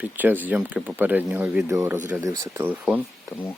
Під час зйомки попереднього відео розрядився телефон, тому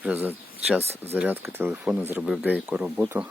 вже за час зарядки телефону зробив деяку роботу.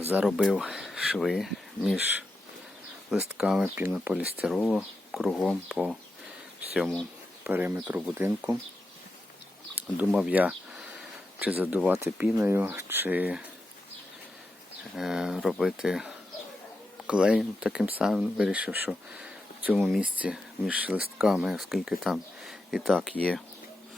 Заробив шви між листками пінополістиролу кругом по всьому периметру будинку. Думав я, чи задувати піною, чи е, робити клеєм таким самим. Вирішив, що в цьому місці між листками, оскільки там і так є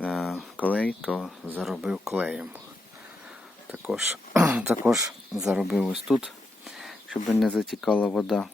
е, клей, то заробив клеєм. Також, також заробив ось тут, щоб не затікала вода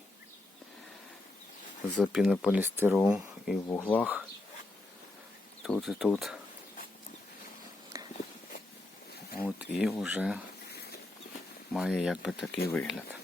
за пінополістирол і в углах. Тут і тут. От і вже має якби такий вигляд.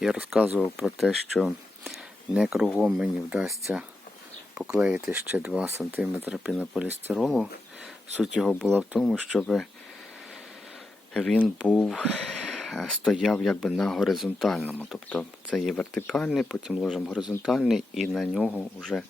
Я розказував про те, що не кругом мені вдасться поклеїти ще 2 см пінополістиролу. Суть його була в тому, щоб він був е, стояв якби на горизонтальному. Тобто це є вертикальний, потім ложимо горизонтальний і на нього вже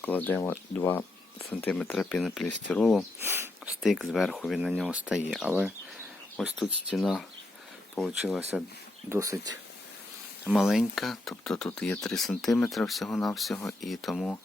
кладемо 2 см пінополістиролу. Стик зверху він на нього стає. Але ось тут стіна вийшла досить маленька, тобто тут є 3 см всього-навсього, і тому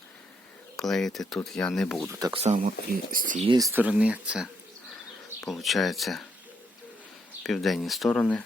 клеїти тут я не буду. Так само і з цієї сторони це виходить південні сторони.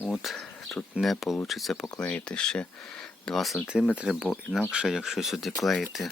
От тут не вийде поклеїти ще 2 см, бо інакше, якщо сюди клеїти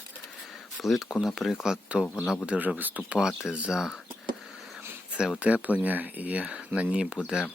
плитку, наприклад, то вона буде вже виступати за це утеплення і на ній буде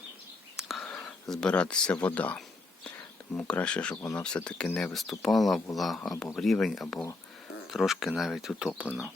збиратися вода. Тому краще, щоб вона все-таки не виступала, була або в рівень, або трошки навіть утоплена.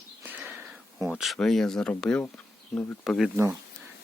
От, шви я заробив. Ну, відповідно,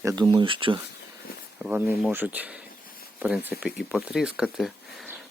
я думаю, що вони можуть, в принципі, і потріскати,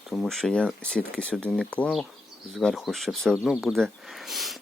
тому що я сітки сюди не клав. Зверху ще все одно буде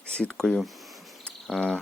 сіткою а,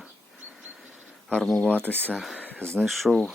армуватися. Знайшов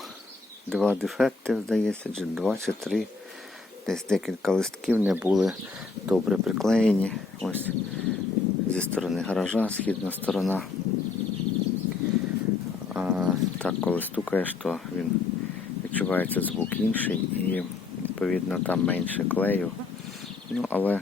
два дефекти, здається, чи два чи три. Десь декілька листків не були добре приклеєні. Ось зі сторони гаража, східна сторона. А так, коли стукаєш, то він відчувається звук інший і відповідно там менше клею. Ну, але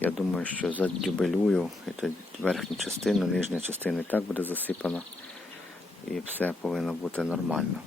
я думаю, що задюбелюю і тоді верхню частину, нижня частина і так буде засипана. І все повинно бути нормально.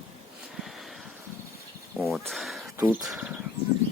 От. Тут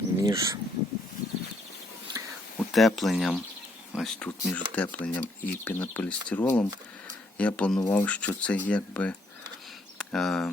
між утепленням, ось тут між утепленням і пінополістиролом я планував, що це якби е,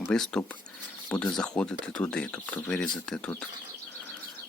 виступ буде заходити туди, тобто вирізати тут,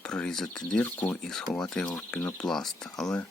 прорізати дирку і сховати його в пінопласт. Але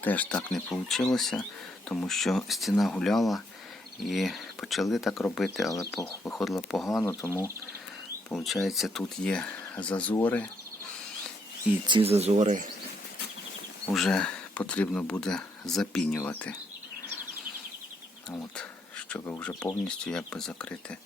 теж так не вийшло, тому що стіна гуляла і почали так робити, але виходило погано, тому виходить тут є зазори. І ці зазори вже потрібно буде запінювати. От, щоб вже повністю якби закрити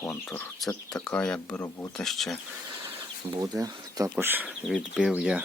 контур. Це така якби робота ще буде. Також відбив я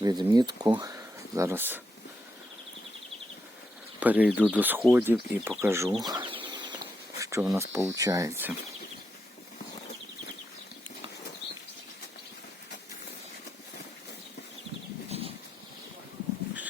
відмітку. Зараз перейду до сходів і покажу, що в нас виходить.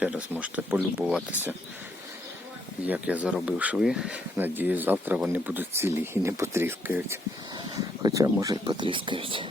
Ще раз можете полюбуватися, як я заробив шви. Надіюсь, завтра вони будуть цілі і не потріскають. Хоча може і потріскають.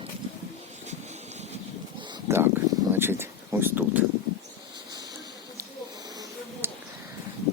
Так, значить, ось тут.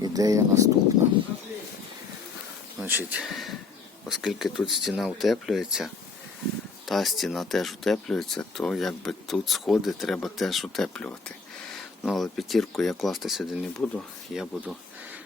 Ідея наступна. Значить, оскільки тут стіна утеплюється, та стіна теж утеплюється, то якби тут сходи треба теж утеплювати. Ну, але п'ятірку я класти сюди не буду, я буду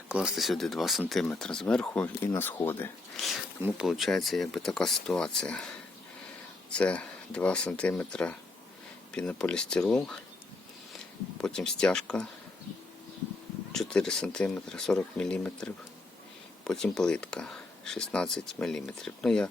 класти сюди 2 см зверху і на сходи. Тому виходить якби така ситуація. Це 2 см пінополістирол, потім стяжка 4 см 40 мм, потім плитка 16 мм. Ну, я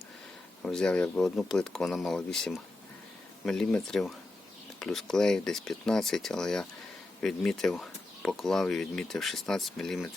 взяв якби одну плитку, вона мала 8 мм плюс клей, десь 15, але я відмітив, поклав і відмітив 16 мм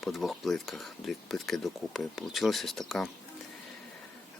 по двох плитках, дві плитки докупи. Получилася ось така,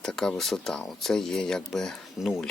така висота. Оце є якби 0.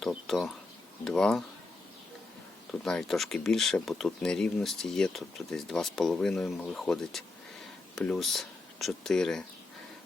Тобто 2. Тут навіть трошки більше, бо тут нерівності є, тобто десь 2,5 виходить, плюс 4,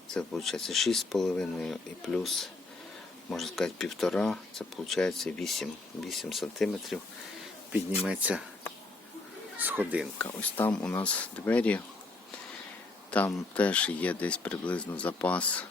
це виходить 6,5 і плюс, можна сказати, півтора, це виходить 8, 8 см підніметься сходинка. Ось там у нас двері, там теж є десь приблизно запас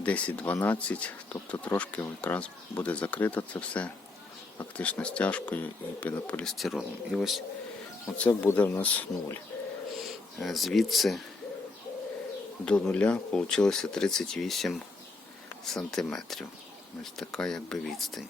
10-12, тобто трошки якраз буде закрито це все фактично стяжкою і пінополістиролом. І ось оце буде в нас нуль. Е, Звідси до нуля вийшло 38 сантиметрів. Ось така якби відстань.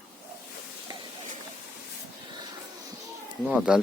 Ну а далі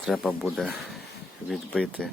треба буде відбити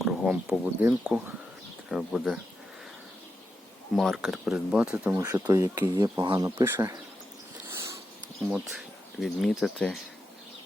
кругом по будинку. Треба буде маркер придбати, тому що той, який є, погано пише. От відмітити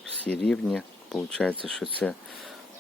всі рівні. Получається, що це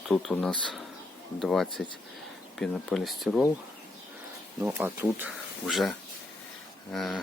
тут у нас 20 пінополістирол. Ну а тут вже е,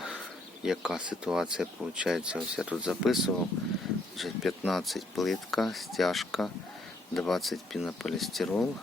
яка ситуація виходить? Ось я тут записував. Вже 15 плитка, стяжка, 20 пінополістирол.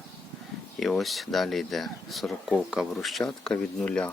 І ось далі йде 40 брусчатка від нуля.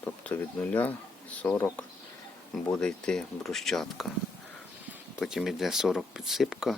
Тобто від нуля 40 буде йти брусчатка. Потім йде 40 підсипка.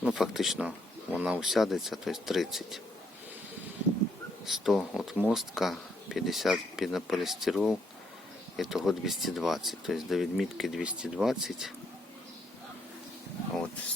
Ну, фактично вона усядеться, тобто 30. 100 от мостка, 50 пінополістирол і того 220. Тобто до відмітки 220.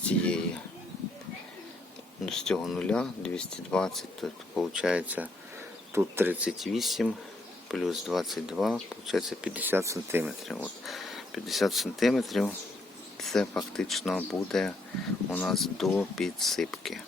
Цієї ну, з цього нуля 220, тут виходить тут 38 плюс 22, виходить 50 сантиметрів. От 50 сантиметрів це фактично буде у нас до підсипки.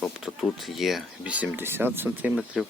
Тобто тут є 80 сантиметрів,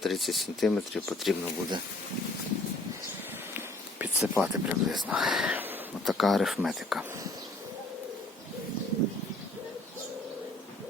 30 сантиметрів потрібно буде підсипати приблизно. Отака арифметика.